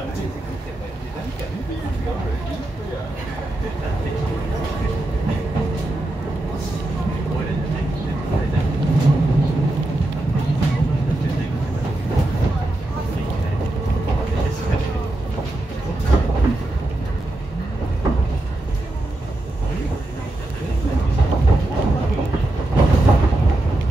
お待たせしました近鉄をご利用いいますこの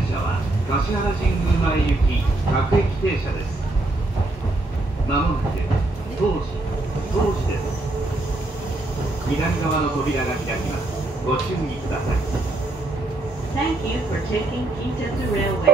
電車は橿原神宮前行き各駅停車です。まもなく当時、当時です。南側の扉が開きます。ご注意ください。Thank you for taking Kintetsu Railway.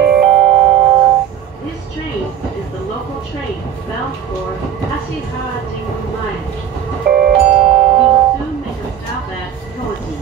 This train is the local train bound for Kashihara Jingu Mai. We will soon make a stop at Toji.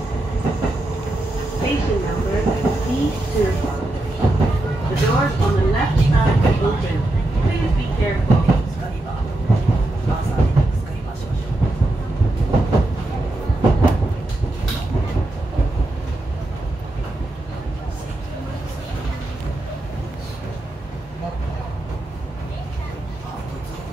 Station number B05. Tudo bem.